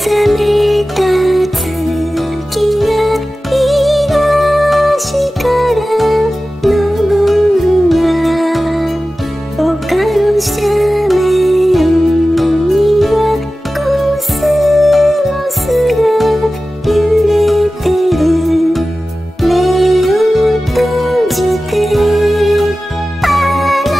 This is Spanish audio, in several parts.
manzanita.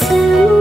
思念。